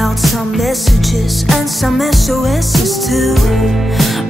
out some messages and some SOSs too.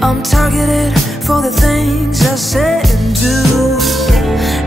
I'm targeted for the things I say and do.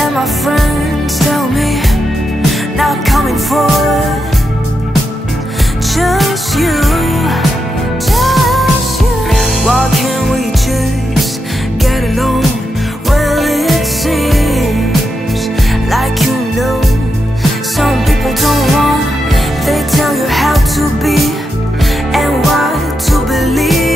And my friends tell me, not coming forward.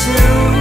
to